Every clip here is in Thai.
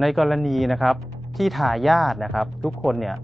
ในกรณีนะครับที่ทายาทนะครับ ทุกคนเนี่ย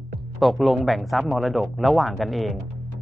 ตกลงแบ่งทรัพย์มรดกระหว่างกันเอง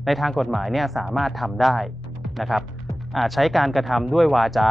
ในทางกฎหมายเนี่ยสามารถทำได้นะครับอาจใช้การกระทำด้วยวาจา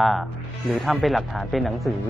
หรือทำเป็นหลักฐานเป็นหนังสือ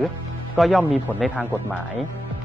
ก็ย่อมมีผลในทางกฎหมาย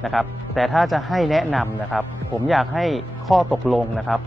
นะครับ แต่ถ้าจะให้แนะนำนะครับ ผมอยากให้ข้อตกลงนะครับ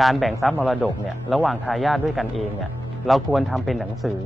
การแบ่งทรัพย์มรดกเนี่ยระหว่างทายาทด้วยกันเองเนี่ยเราควรทำเป็นหนังสือ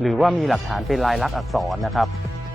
หรือว่ามีหลักฐานเป็นลายลักษณ์อักษรนะครับ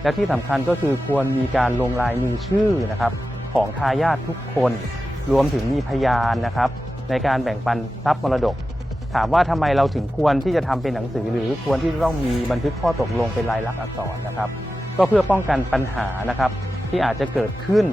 และที่สำคัญก็คือควรมีการลงลายมือชื่อนะครับของทายาททุกคนรวมถึงมีพยานนะครับ ในการแบ่งปันทรัพย์มรดก ถามว่าทำไมเราถึงควรที่จะทำเป็นหนังสือ หรือควรที่จะต้องมีบันทึกข้อตกลงเป็นลายลักษณ์อักษรนะครับ ก็เพื่อป้องกันปัญหานะครับที่อาจจะเกิดขึ้น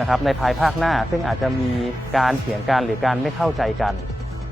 นะครับในภายภาคหน้า ซึ่งอาจจะมีการเถียงกันหรือการไม่เข้าใจกัน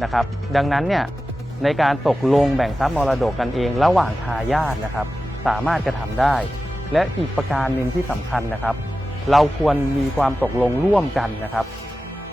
นะครับ ดังนั้นเนี่ยในการตกลงแบ่งทรัพย์มรดกกันเองระหว่างทายาทนะครับ สามารถกระทำได้ และอีกประการหนึ่งที่สำคัญนะครับ เราควรมีความตกลงร่วมกันนะครับ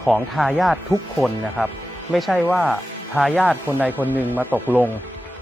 ของทายาททุกคนนะครับ ไม่ใช่ว่าทายาทคนใดคนหนึ่งมาตกลง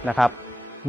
นะครับ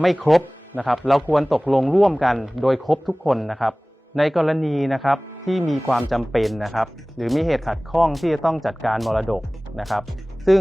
ไม่ครบนะครับ เราควรตกลงร่วมกันโดยครบทุกคนนะครับ ในกรณีนะครับที่มีความจำเป็นนะครับ หรือมีเหตุขัดข้องที่จะต้องจัดการมรดกนะครับ ซึ่ง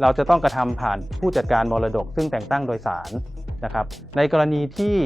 เราจะต้องกระทำผ่านผู้จัดการมรดก ซึ่งแต่งตั้งโดยศาลนะครับ ในกรณีที่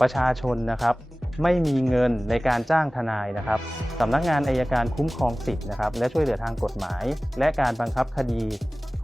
ประชาชนนะครับ ไม่มีเงินในการจ้างทนายนะครับสำนักงานอายการคุ้มครองสิทธิ์นะครับและช่วยเหลือทางกฎหมาย และการบังคับคดี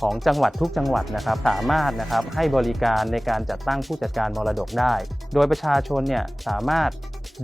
ของจังหวัดทุกจังหวัดนะครับสามารถนะครับให้บริการในการจัดตั้งผู้จัดการมรดกได้ โดยประชาชนเนี่ยสามารถ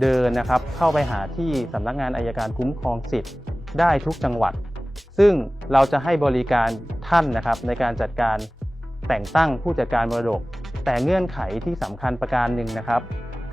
เดินนะครับเข้าไปหาที่สำนักงานอายการคุ้มครองสิทธิ์ได้ทุกจังหวัด ซึ่งเราจะให้บริการท่านนะครับในการจัดการแต่งตั้งผู้จัดการมรดก แต่เงื่อนไขที่สำคัญประการหนึ่งนะครับ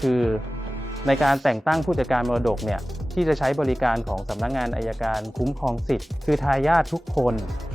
คือ ในการแต่งตั้งผู้จัดการมรดกเนี่ยที่จะใช้บริการของสำนักงานอายการคุ้มครองสิทธิ์ คือทายาททุกคน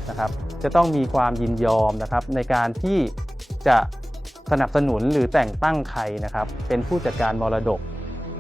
นะครับจะต้องมีความยินยอมนะครับในการที่จะสนับสนุนหรือแต่งตั้งใครนะครับเป็นผู้จัดการมรดก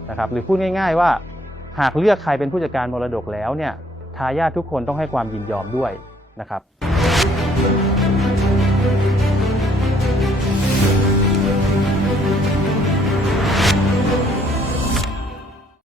นะครับหรือพูดง่าย ๆ ว่าหากเลือกใครเป็นผู้จัดการมรดกแล้วเนี่ยทายาททุกคนต้องให้ความยินยอมด้วยนะครับ